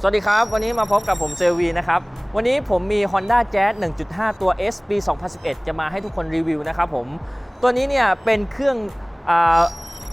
สวัสดีครับ วันนี้มาพบกับผมเซลวีนะครับ วันนี้ผมมี Honda Jazz 1.5 ตัว S ปี 2011 จะมาให้ทุกคนรีวิวนะครับผม ตัวนี้เนี่ยเป็นเครื่อง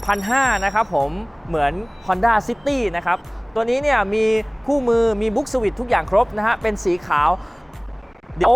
พันห้านะครับผมเหมือน Honda City นะครับ ตัวนี้เนี่ยมีคู่มือมีบุ๊กสวิตทุกอย่างครบนะฮะ เป็นสีขาว เดี๋ยว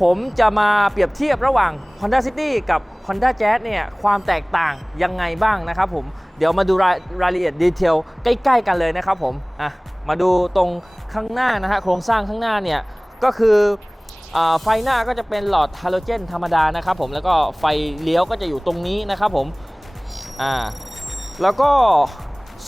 ผมจะมาเปรียบเทียบระหว่าง Honda City กับ Honda Jazz เนี่ยความแตกต่างยังไงบ้างนะครับผม เดี๋ยวมาดูรายรายละเอียดดีเทลใกล้ ๆ กันเลยนะครับผมอะมาดูตรงข้างหน้านะฮะโครงสร้างข้างหน้าเนี่ยก็คืออไฟหน้าก็จะเป็นหลอดฮาโลเจนธรรมดานะครับผมแล้วก็ไฟเลี้ยวก็จะอยู่ตรงนี้นะครับผมอ่าแล้วก็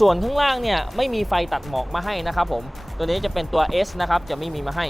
ส่วนข้างล่างเนี่ยไม่มีไฟตัดหมอกมาให้นะครับผมตัวนี้จะเป็นตัว S นะครับจะไม่มีมาให้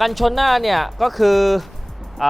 กันชนหน้าเนี่ยก็คืออ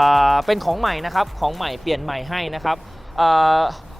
เป็นของใหม่นะครับของใหม่เปลี่ยนใหม่ให้นะครับ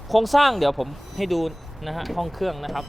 โครงสร้างเดี๋ยวผมให้ดูนะฮะห้องเครื่องนะครับ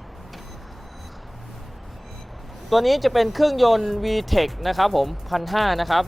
ตัวนี้จะเป็นเครื่องยนต์ VTEC นะครับผมพันห้านะครับ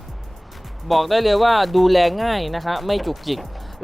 บอกได้เลยว่าดูแลง่ายนะครับไม่จุกจิก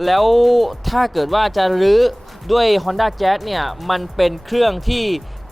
แล้วถ้าเกิดว่าจะรื้อด้วย Honda Jazz เนี่ย มันเป็นเครื่องที่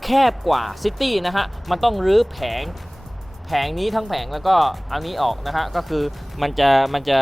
แคบกว่า City นะฮะ มันต้องรื้อแผงแผงนี้ทั้งแผงแล้วก็อันนี้ออกนะฮะ ก็คือมันจะมันจะ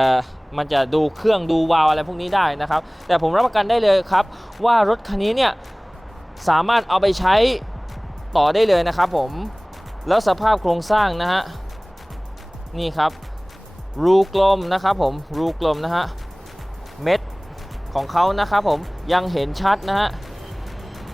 มันจะดูเครื่องดูวาล์วอะไรพวกนี้ได้นะครับ แต่ผมรับประกันได้เลยครับ ว่ารถคันนี้เนี่ยสามารถเอาไปใช้ต่อได้เลยนะครับผมแล้วสภาพโครงสร้างนะฮะนี่ครับรูกลมนะครับผมรูกลมนะฮะเม็ดของเขานะครับผมยังเห็นชัดนะฮะ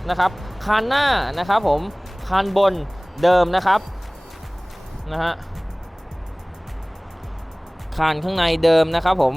นะครับคานหน้านะครับผมคานบนเดิมนะครับนะฮะ คานข้างในเดิมนะครับผม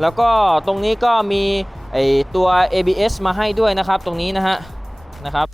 แล้วก็ตรงนี้ก็มีไอตัว ABS มาให้ด้วยนะครับตรงนี้นะฮะนะครับ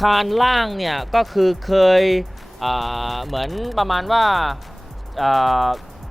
คานล่างเนี่ยก็คือเคยเหมือนประมาณว่า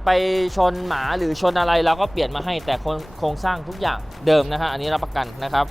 ไปชนหมาหรือชนอะไรเราก็เปลี่ยนมาให้แต่โครงสร้างทุกอย่างเดิมนะฮะอันนี้รับประกันนะครับ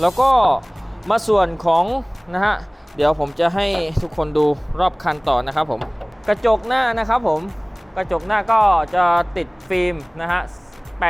แล้วก็มาส่วนของนะฮะเดี๋ยวผมจะให้ทุกคนดูรอบคันต่อนะครับผม กระจกหน้านะครับผมกระจกหน้าก็จะติดฟิล์มนะฮะ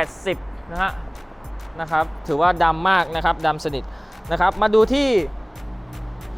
80 นะฮะนะครับ ถือว่าดำมากนะครับดำสนิทนะครับ มาดูที่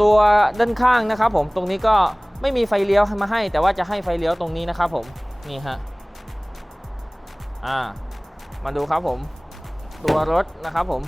ตัวด้านข้างนะครับผมตรงนี้ก็ไม่มีไฟเลี้ยวมาให้ แต่ว่าจะให้ไฟเลี้ยวตรงนี้นะครับผมนี่ฮะอ่ามาดูครับผม ตัวรถนะครับผม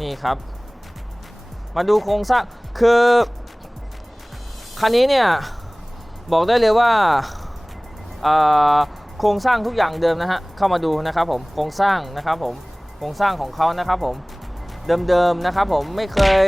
นี่ครับ มาดูโครงสร้างคือ คันนี้เนี่ยบอกได้เลยว่าโครงสร้างทุกอย่างเดิมนะฮะเข้ามาดูนะครับผมโครงสร้างนะครับผมโครงสร้างของเขานะครับผมเดิมๆนะครับผมไม่เคย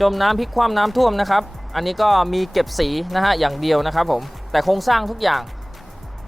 จมน้ำพลิกคว่ำน้ำท่วมนะครับ อันนี้ก็มีเก็บสีนะฮะอย่างเดียวนะครับผมแต่โครงสร้างทุกอย่าง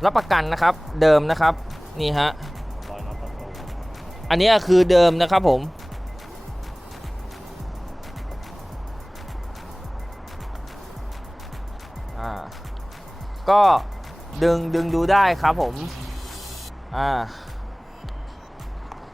รับประกันนะครับเดิมนะครับนี่ฮะอันนี้คือเดิมนะครับผม ก็ดึงดึงดูได้ครับผม อ่า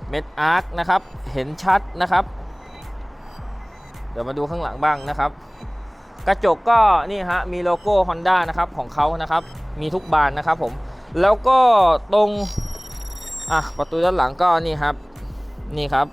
เม็ดอาร์คนะครับ เห็นชัดนะครับ เดี๋ยวมาดูข้างหลังบ้างนะครับ กระจกก็นี่ฮะ มีโลโก้ Honda นะครับของเขานะครับ มีทุกบานนะครับผม แล้วก็ตรง อะ ประตูด้านหลังก็นี่ครับ นี่ครับ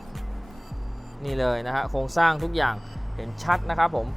นี่เลยนะฮะ โครงสร้างทุกอย่างเห็นชัดนะครับผม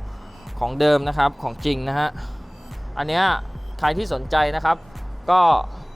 ของเดิมนะครับ ของจริงนะฮะ อันเนี้ย ใครที่สนใจนะครับ ก็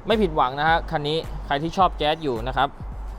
ไม่ผิดหวังนะฮะคันนี้ใครที่ชอบแจ๊สอยู่นะครับ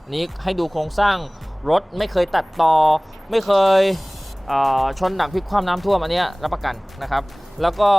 นี้ให้ดูโครงสร้างรถไม่เคยตัดต่อ ไม่เคยเชนหนักพลิกคว่ำน้ำท่วมอันนี้รับประกันนะครับ แล้วก็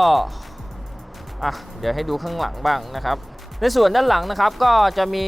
เดี๋ยวให้ดูข้างหลังบ้างนะครับ ในส่วนด้านหลังนะครับก็จะมี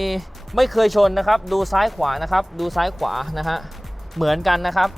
ไม่เคยชนนะครับ ดูซ้ายขวานะครับ ดูซ้ายขวานะฮะเหมือนกันนะครับ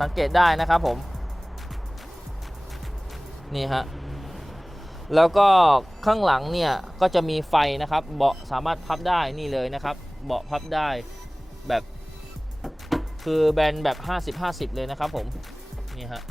สังเกตได้นะครับผมนี่ฮะ แล้วก็ข้างหลังเนี่ยก็จะมีไฟนะครับ เบาะสามารถพับได้นี่เลยนะครับ เบาะพับได้แบบ คือแบนแบบ 50-50 เลยนะครับผมนี่ฮะ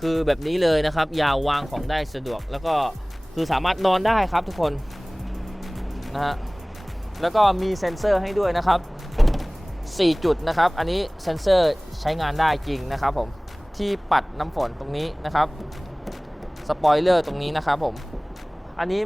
คือแบบนี้เลยนะครับ ยาววางของได้สะดวก แล้วก็คือสามารถนอนได้ครับทุกคนนะฮะแล้วก็มีเซ็นเซอร์ให้ด้วยนะครับ 4 จุดนะครับ อันนี้เซ็นเซอร์ใช้งานได้จริงนะครับผมที่ปัดน้ำฝนตรงนี้นะครับ สปอยเลอร์ตรงนี้นะครับผม อันนี้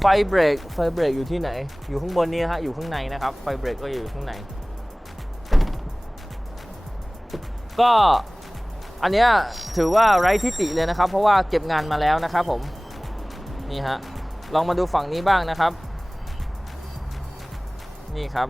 ไฟเบรกไฟเบรกอยู่ที่ไหน อยู่ข้างบนนี้ฮะอยู่ข้างในนะครับไฟเบรกก็อยู่ข้างใน ก็อันนี้ถือว่าไร้ทิฏฐิเลยนะครับ เพราะว่าเก็บงานมาแล้วนะครับผมนี่ฮะลองมาดูฝั่งนี้บ้างนะครับ นี่ครับ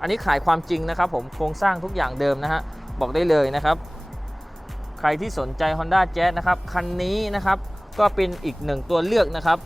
อันนี้ขายความจริงนะครับ ผมโครงสร้างทุกอย่างเดิมนะฮะบอกได้เลยนะครับ ใครที่สนใจ Honda Jazz นะครับคันนี้นะครับก็เป็นอีกหนึ่งตัวเลือกนะครับ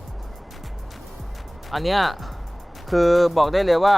อันเนี้ยคือบอกได้เลยว่า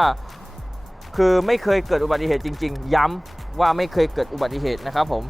คือไม่เคยเกิดอุบัติเหตุจริง ๆ ย้ำว่าไม่เคยเกิดอุบัติเหตุนะครับผม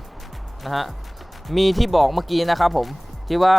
นะฮะมีที่บอกเมื่อกี้นะครับผมที่ว่า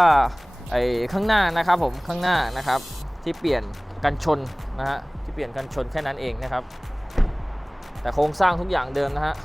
ไอ้ข้างหน้านะครับผมข้างหน้านะครับที่เปลี่ยนกันชนนะฮะที่เปลี่ยนกันชนแค่นั้นเองนะครับ แต่โครงสร้างทุกอย่างเดิมนะฮะ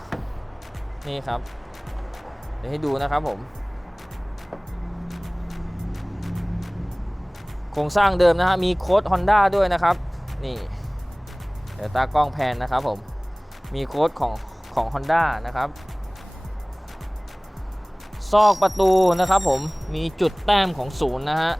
นี่ครับ เดี๋ยวให้ดูนะครับผม โครงสร้างเดิมนะฮะมีโค้ด Honda ด้วยนะครับ นี่ เดี๋ยวตากล้องแพนนะครับผม มีโค้ดของของ Honda นะครับซอกประตูนะครับผมมีจุดแต้มของศูนย์นะฮะ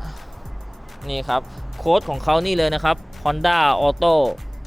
นี่ครับโค้ดของเขานี่เลยนะครับ Honda Auto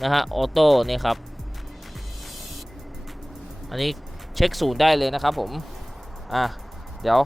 นะฮะ Auto นี่ครับ อันนี้เช็คศูนย์ได้เลยนะครับผม อะ เดี๋ยว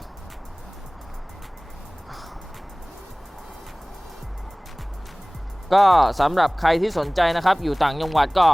ก็สำหรับใครที่สนใจนะครับ อยู่ต่างจังหวัดก็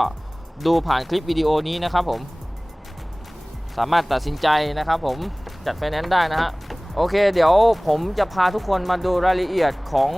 ดูผ่านคลิปวิดีโอนี้นะครับผม สามารถตัดสินใจนะครับผมจัดไฟแนนซ์ได้นะฮะ โอเค เดี๋ยวผมจะพาทุกคนมาดูรายละเอียดของ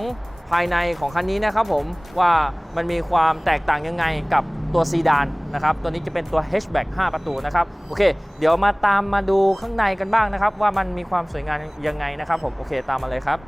ภายในของคันนี้นะครับผมว่ามันมีความแตกต่างยังไงกับตัวซีดานนะครับตัวนี้จะเป็นตัว hatchback 5 ประตูนะครับโอเค เดี๋ยวมาตามมาดูข้างในกันบ้างนะครับ ว่ามันมีความสวยงามยังไงนะครับผมโอเคตามมาเลยครับ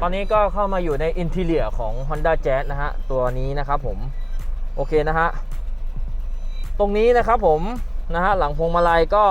ตอนนี้ก็เข้ามาอยู่ในอินทีเลียของ Honda Jazz นะฮะตัวนี้นะครับผมโอเคนะฮะตรงนี้นะครับผมนะฮะหลังพวงมาลัยก็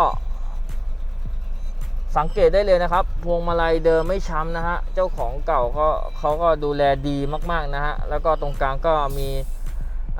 สังเกตได้เลยนะครับ พวงมาลัยเดิมไม่ช้ำนะฮะ เจ้าของเก่าก็เขาก็ดูแลดีมากๆนะฮะ แล้วก็ตรงกลางก็มี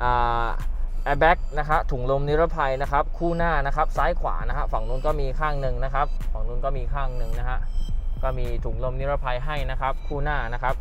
แอร์แบ็กนะครับถุงลมนิรภัยนะครับ คู่หน้านะครับ ซ้ายขวานะฮะ ฝั่งนู้นก็มีข้างหนึ่งนะครับ ฝั่งนู้นก็มีข้างหนึ่งนะฮะ ก็มีถุงลมนิรภัยให้นะครับ คู่หน้านะครับ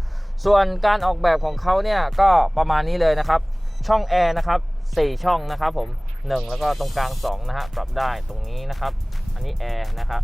ส่วนการออกแบบของเขาเนี่ยก็ประมาณนี้เลยนะครับ ช่องแอร์นะครับ4ช่องนะครับผม 1 แล้วก็ตรงกลาง2นะฮะ ปรับได้ตรงนี้นะครับ อันนี้แอร์นะครับ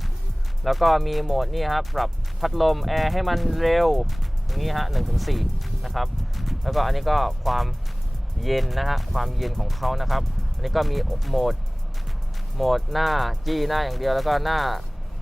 แล้วก็มีโหมดนี่ครับปรับพัดลมแอร์ให้มันเร็วตรงนี้ฮะหนึ่งถึงสี่นะครับ แล้วก็อันนี้ก็ความเย็นนะฮะความเย็นของเขานะครับ อันนี้ก็มีโหมดโหมดหน้าจี้หน้าอย่างเดียว แล้วก็หน้า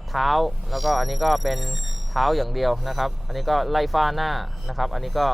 เท้าแล้วก็อันนี้ก็เป็นเท้าอย่างเดียวนะครับ อันนี้ก็ไล่ฟ้าหน้านะครับ อันนี้ก็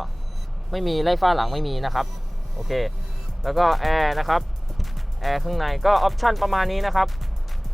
ไม่มีไล่ฟ้าหลังไม่มีนะครับโอเค แล้วก็แอร์นะครับแอร์ข้างในก็ออปชันประมาณนี้นะครับ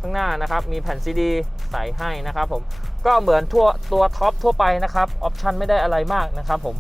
ข้างหน้านะครับมีแผ่นซีดี ใส่ให้นะครับผมก็เหมือนทั่วตัวท็อปทั่วไปนะครับออปชันไม่ได้อะไรมากนะครับผม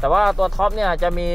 แต่ว่าตัวท็อปเนี่ยจะมี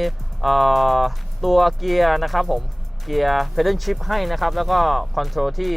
ตัวเกียร์นะครับผมเกียร์ pedal shift ให้นะครับ แล้วก็คอนโทรลที่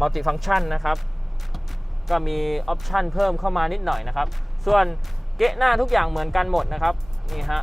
มัลติฟังชันนะครับก็มีออปชันเพิ่มเข้ามานิดหน่อยนะครับ ส่วนเกะหน้าทุกอย่างเหมือนกันหมดนะครับนี่ฮะ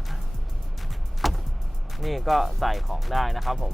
นี่ก็ใส่ของได้นะครับผม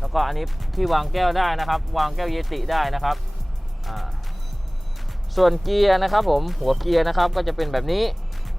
แล้วก็อันนี้ที่วางแก้วได้นะครับ วางแก้วเยติได้นะครับ ส่วนเกียร์นะครับผมหัวเกียร์นะครับก็จะเป็นแบบนี้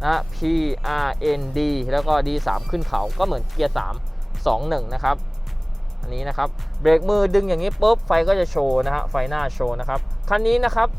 นะ P R N D แล้วก็ D 3ขึ้นเขาก็เหมือนเกียร์3 2 1นะครับอันนี้นะครับเบรกมือดึงอย่างนี้ปุ๊บไฟก็จะโชว์นะฮะไฟหน้าโชว์นะครับคันนี้นะครับ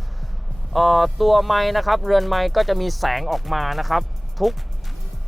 ตัวไม้นะครับเรือนไม้ก็จะมีแสงออกมานะครับทุก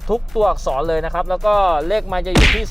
ทุกตัวอักษรเลยนะครับ แล้วก็เลขไม้จะอยู่ที่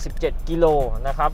29,747 กิโลนะครับ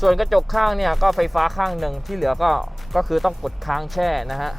ส่วนกระจกข้างเนี่ยก็ไฟฟ้าข้างหนึ่งที่เหลือก็ก็คือต้องกดค้างแช่นะฮะ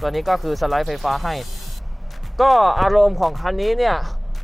ตัวนี้ก็คือสไลด์ไฟฟ้าให้ ก็อารมณ์ของคันนี้เนี่ย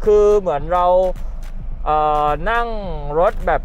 คือเหมือนเราเนั่งรถแบบ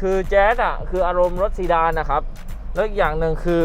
คือแจ๊สอะคืออารมณ์รถซีดานนะครับ แล้วอีกอย่างหนึ่งคือ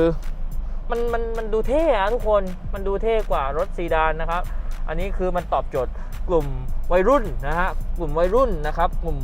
มันมันมันดูเท่อะทุกคนมันดูเท่กว่ารถซีดานนะครับ อันนี้คือมันตอบโจทย์ กลุ่มวัยรุ่นนะฮะกลุ่มวัยรุ่นนะครับ กลุ่ม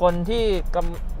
คนที่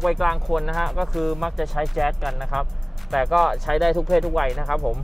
วัยกลางคนนะฮะก็คือมักจะใช้แจ๊สกันนะครับ แต่ก็ใช้ได้ทุกเพศทุกวัยนะครับผม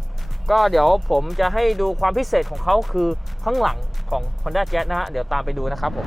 ก็เดี๋ยวผมจะให้ดูความพิเศษของเขาคือข้างหลังของ Honda Jazz นะฮะเดี๋ยวตามไปดูนะครับผม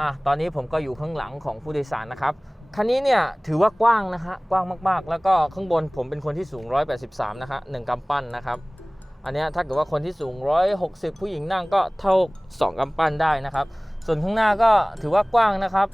อะตอนนี้ผมก็อยู่ข้างหลังของผู้โดยสารนะครับคันนี้เนี่ยถือว่ากว้างนะฮะกว้างมากๆ แล้วก็ข้างบนผมเป็นคนที่สูง 183 นะฮะหนึ่งกำปั้นนะครับ อันนี้ถ้าเกิดว่าคนที่สูง 160 ผู้หญิงนั่งก็เท่า 2กำปั้นได้นะครับ ส่วนข้างหน้าก็ถือว่ากว้างนะครับ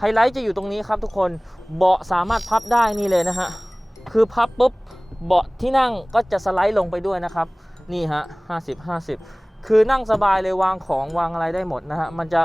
ไฮไลท์จะอยู่ตรงนี้ครับทุกคนเบาะสามารถพับได้นี่เลยนะฮะคือพับปุ๊บเบาะที่นั่งก็จะสไลด์ลงไปด้วยนะครับ นี่ฮะ50 50 คือนั่งสบายเลยวางของวางอะไรได้หมดนะฮะมันจะ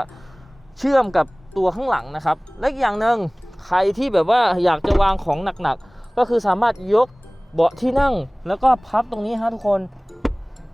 เชื่อมกับตัวข้างหลังนะครับ และอีกอย่างหนึ่งใครที่แบบว่าอยากจะวางของหนักๆก็คือสามารถยก เบาะที่นั่งแล้วก็พับตรงนี้ฮะทุกคน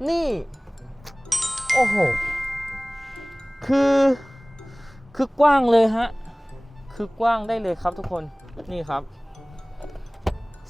นี่ โอ้โห คือ คือกว้างเลยฮะ คือกว้างได้เลยครับทุกคน นี่ครับ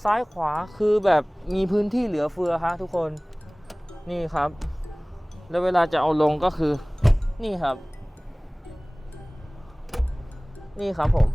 ซ้ายขวาคือแบบมีพื้นที่เหลือเฟือฮะทุกคน นี่ครับ แล้วเวลาจะเอาลงก็คือ นี่ครับ นี่ครับผม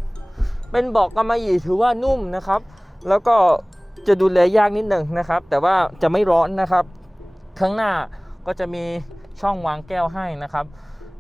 เป็นเบอกกำมะหยี่ถือว่านุ่มนะครับ แล้วก็ จะดูแลยากนิดหนึ่งนะครับ แต่ว่าจะไม่ร้อนนะครับ ข้างหน้าก็จะมีช่องวางแก้วให้นะครับ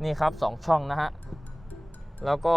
นี่ครับสองช่องนะฮะแล้วก็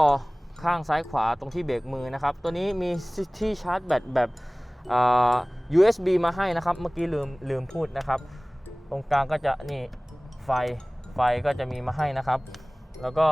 ข้างซ้ายขวาตรงที่เบรกมือนะครับ ตัวนี้มีที่ชาร์จแบตแบบอ่า USB มาให้นะครับ เมื่อกี้ลืมลืมพูดนะครับ ตรงกลางก็จะนี่ไฟไฟก็จะมีมาให้นะครับ แล้วก็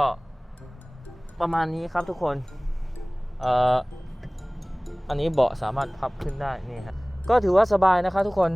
ประมาณนี้ครับทุกคนเอันนี้เบาะสามารถพับขึ้นได้นี่ฮะก็ถือว่าสบายนะครับทุกคน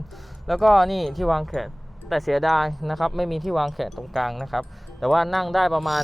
แล้วก็นี่ที่วางแขนแต่เสียดายนะครับ ไม่มีที่วางแขนตรงกลางนะครับ แต่ว่านั่งได้ประมาณ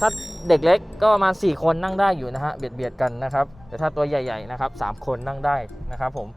ถ้าเด็กเล็กก็ประมาณ 4 คนนั่งได้อยู่นะฮะเบียดเบียดกันนะครับ แต่ถ้าตัวใหญ่ๆนะครับ3คนนั่งได้นะครับผม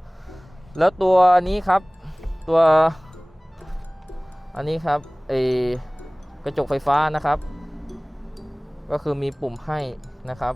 แล้วตัวนี้ครับตัวอันนี้ครับเอกระจกไฟฟ้านะครับ ก็คือมีปุ่มให้นะครับ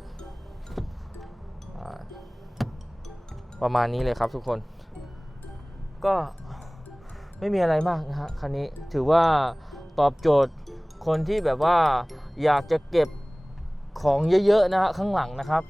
ประมาณนี้เลยครับทุกคน ก็ไม่มีอะไรมากนะฮะคันนี้ถือว่าตอบโจทย์คนที่แบบว่าอยากจะเก็บของเยอะๆนะฮะข้างหลังนะครับ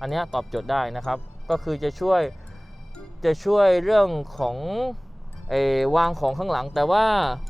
อันนี้ตอบโจทย์ได้นะครับ ก็คือจะช่วยจะช่วยเรื่องของอวางของข้างหลัง แต่ว่า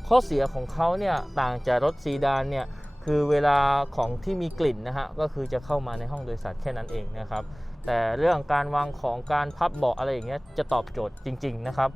ข้อเสียของเขาเนี่ยต่างจากรถซีดานเนี่ยคือเวลาของที่มีกลิ่นนะฮะก็คือจะเข้ามาในห้องโดยสารแค่นั้นเองนะครับ แต่เรื่องการวางของการพับเบาะอะไรอย่างเงี้ยจะตอบโจทย์จริง ๆ นะครับ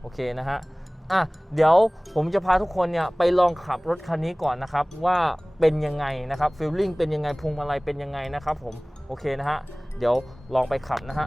โอเคนะฮะอะเดี๋ยวผมจะพาทุกคนเนี่ยไปลองขับรถคันนี้ก่อนนะครับ ว่าเป็นยังไงนะครับฟิลลิ่งเป็นยังไงพวงมาลัยเป็นยังไงนะครับผมโอเคนะฮะเดี๋ยวลองไปขับนะฮะ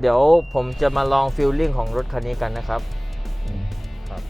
เดี๋ยวผมจะมาลองฟิลลิ่งของรถคันนี้กันนะครับครับ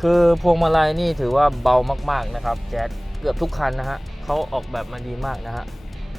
คือพวงมาลัยนี่ถือว่าเบามากๆนะครับแจ๊สเกือบทุกคันนะฮะเขาออกแบบมาดีมากนะฮะ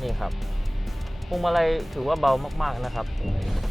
นี่ครับ วงมาลัยถือว่าเบามากๆนะครับ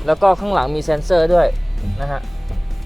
แล้วก็ข้างหลังมีเซ็นเซอร์ด้วยนะฮะ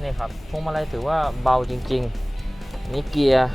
นี่ครับพวงมาลัยถือว่าเบาจริงๆนี่เกียร์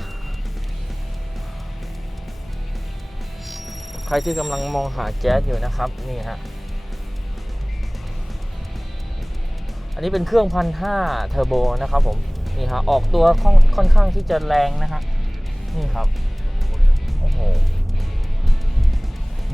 ใครที่กำลังมองหาแจ๊สอยู่นะครับนี่ฮะอันนี้เป็นเครื่องพันห้าเทอร์โบนะครับผมนี่ฮะออกตัวค่อนค่อนข้างที่จะแรงนะฮะนี่ครับโอ้โห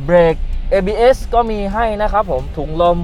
เบรก ABS ก็มีให้นะครับผมถุงลม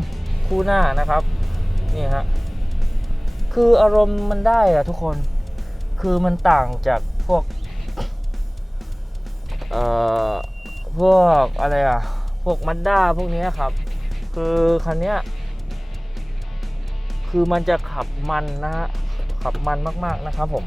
คู่หน้านะครับนี่ฮะคืออารมณ์มันได้อะทุกคนคือมันต่างจากพวกเอ่อพวกอะไรอะพวกมันด้าพวกนี้ครับ คือคันนี้คือมันจะขับมันนะฮะขับมันมาก ๆนะครับผม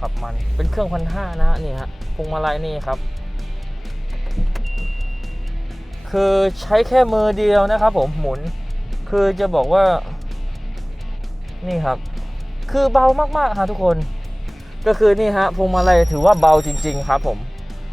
ขับมันเป็นเครื่องพันห้านะฮะนี่ฮะพวงมาลัยนี่ครับ คือใช้แค่มือเดียวนะครับผมหมุน คือจะบอกว่า นี่ครับ คือเบามากๆครับทุกคน ก็คือนี่ฮะพวงมาลัยถือว่าเบาจริง ๆ ครับผม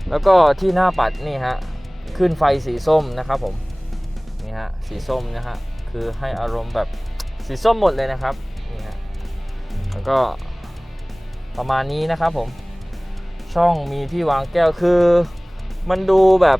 แล้วก็ที่หน้าปัดนี่ฮะขึ้นไฟสีส้มนะครับผมนี่ฮะสีส้มนะฮะคือให้อารมณ์แบบสีส้มหมดเลยนะครับนี่ฮะแล้วก็ประมาณนี้นะครับผมช่องมีที่วางแก้วคือ มันดูแบบ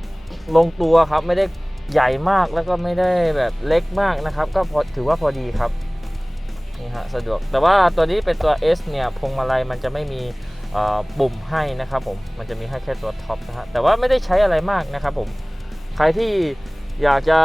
ลงตัวครับไม่ได้ใหญ่มากแล้วก็ไม่ได้แบบเล็กมากนะครับ ก็พอถือว่าพอดีครับนี่ฮะสะดวกแต่ว่าตัวนี้เป็นตัว S เนี่ยพวงมาลัยมันจะไม่มีปุ่มให้นะครับผมมันจะมีให้แค่ตัวท็อปนะฮะแต่ว่าไม่ได้ใช้อะไรมากนะครับผมใครที่อยากจะ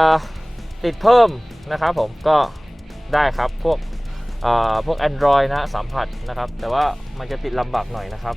ติดเพิ่มนะครับผมก็ได้ครับพวกพวก Android นะสัมผัสนะครับ แต่ว่ามันจะติดลำบากหน่อยนะครับ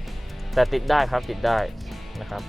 แต่ติดได้ครับติดได้นะครับ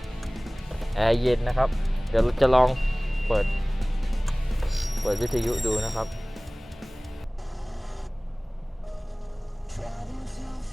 แอร์เย็นนะครับ เดี๋ยวจะลองเปิด เปิดวิทยุดูนะครับ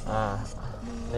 อ่าใน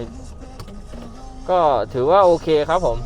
ก็ถือว่าโอเคครับผม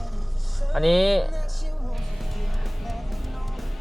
อันนี้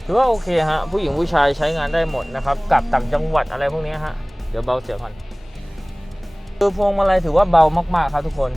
ถือว่าโอเคฮะ ผู้หญิงผู้ชายใช้งานได้หมดนะครับกลับต่างจังหวัดอะไรพวกนี้ฮะ เดี๋ยวเบาเสียงก่อนคือพวงมาลัยถือว่าเบามาก ๆ ครับทุกคน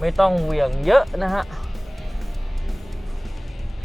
ไม่ต้องเหวี่ยงเยอะนะฮะ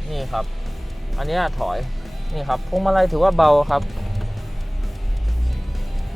นี่ครับ อันนี้ถอยนี่ครับพวงมาลัยถือว่าเบาครับ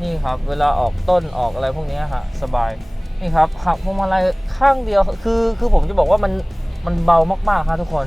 นี่ครับเวลาออกต้นออกอะไรพวกนี้ฮะสบายนี่ครับหักพวงมาลัยข้างเดียวคือคือผมจะบอกว่ามันมันเบามากๆครับทุกคน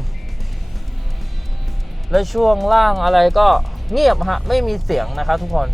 และช่วงล่างอะไรก็เงียบฮะไม่มีเสียงนะครับทุกคน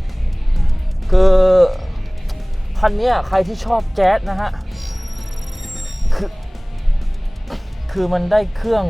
คือคันนี้ใครที่ชอบแจ๊สนะฮะคือคือมันได้เครื่อง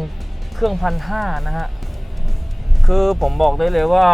เครื่องพันห้านะฮะ คือผมบอกได้เลยว่า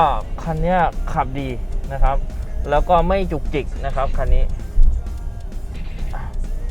คันนี้ขับดีนะครับ แล้วก็ไม่จุกจิกนะครับคันนี้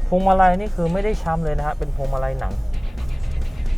พวงมาลัยนี่คือไม่ได้ช้ำเลยนะฮะเป็นพวงมาลัยหนัง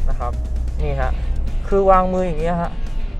นะครับ นี่ฮะคือวางมืออย่างเงี้ยฮะ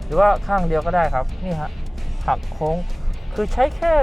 หรือว่าข้างเดียวก็ได้ครับ นี่ฮะหักโค้งคือใช้แค่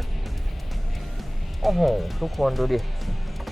โอ้โห ทุกคนดูดิ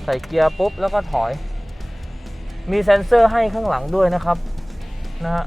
ใส่เกียร์ปุ๊บแล้วก็ถอย มีเซ็นเซอร์ให้ข้างหลังด้วยนะครับ นะฮะ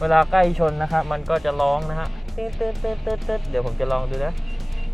เวลาใกล้ชนนะครับมันก็จะร้องนะฮะตืดตืดตืดตืดตืดเดี๋ยวผมจะลองดูนะ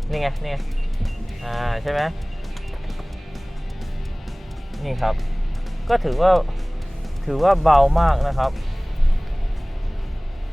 นี่ไงนี่ไงอ่าใช่ไหมนี่ครับ ก็ถือว่าถือว่าเบามากนะครับ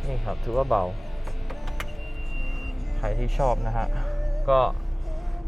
นี่ครับถือว่าเบา ใครที่ชอบนะฮะก็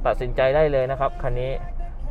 ตัดสินใจได้เลยนะครับคันนี้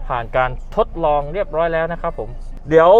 ผ่านการทดลองเรียบร้อยแล้วนะครับผม เดี๋ยว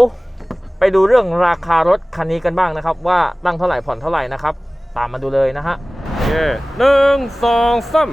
ไปดูเรื่องราคารถคันนี้กันบ้างนะครับ ว่าตั้งเท่าไหร่ผ่อนเท่าไหร่นะครับ ตามมาดูเลยนะฮะโอเคหนึ่งสองสาม